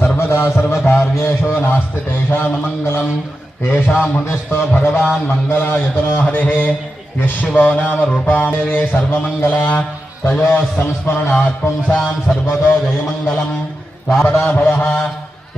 సర్వదా సర్వకార్యేషు నాస్తి తేషామమంగళం తేషాం హృదిస్థో భగవాన్ మంగళాయతనో హరిః. యశివో నామ రూపాదేవి సర్వమంగళ. తయో సంస్మరణాత్ పుంసాం సర్వతో జయమంగళం. లాభదా భవః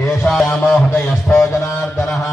ఏషాయామో హృదయస్థో జనార్దనः.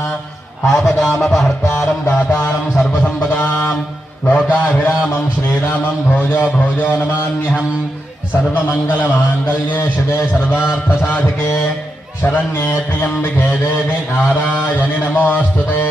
ఆపదామపహర్తారం దాతారం సర్వసంపదాం. లోకాభిరామం శ్రీరామం భోజో భోజో నమాన్యహం సర్వమంగళమాంగళ్యే శివే సర్వార్థసాధికే. శరణ్యేత్రియంబికే దేవి నారాయణి నమోస్తుతే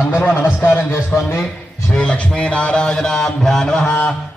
అందరూ నమస్కారం చేసుకోండి. శ్రీ లక్ష్మీనారాయణాభ్యానమ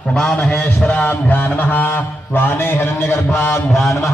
ఉమామహేశ్వరాభ్యానమ వాణే హిరణ్యగర్భాభ్యానమ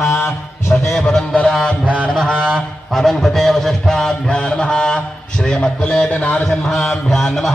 శతే పురందరాభ్యానమ అనంతతే వశిష్టాభ్యానమ శ్రీమద్దులేటి నారసింహాభ్యానమ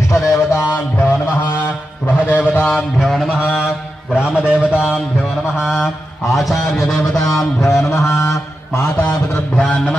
ఇష్టదేవతాభ్యో నమ గృహదేవతాభ్యో నమ గ్రామదేవతాభ్యో నమ ఆచార్యదేవతాభ్యో నమ మాతాపితృభ్యా నమ.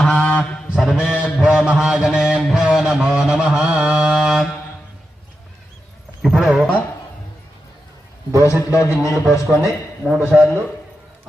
సర్వేభ్యో మహాజనేభ్యో నమో నమ. ఇప్పుడు దోసిట్లోకి నీళ్ళు పోసుకొని మూడు సార్లు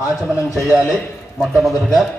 ఆచమనం చేయాలి మొట్టమొదటిగా.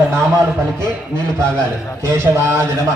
నామాలు పలికి నీళ్ళు తాగాలి. కేశవాయ నమ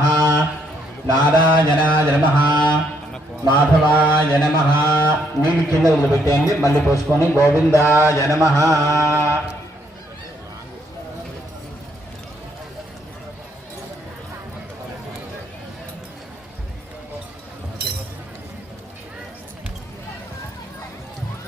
నారాయణాయ నమ మాధవాయ నమ. నీళ్ళు కింద వదిలిపెట్టేయండి మళ్ళీ పోసుకొని గోవిందాయ నమ.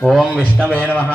ఓం విష్ణవే నమ.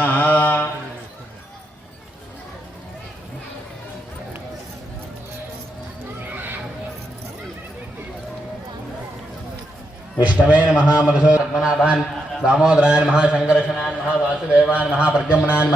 విష్ణవే నమ మధుసూదనాభాన్ దామోదరాయ నమ శంకరశనాన్ మహా వాసుదేవాన్ మహా ప్రద్యుమ్నాన్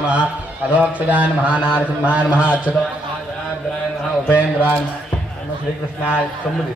మహా అధోక్షజాన్ మహానారసింహాన్ మహా అచ్యుతాన్ మహా ఉపేంద్రాన్ శ్రీకృష్ణాన్ తొమ్మిది